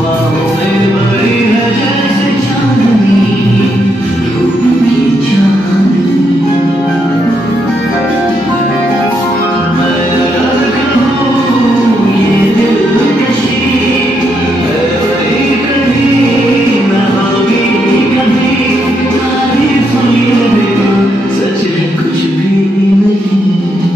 बाहों में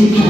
Music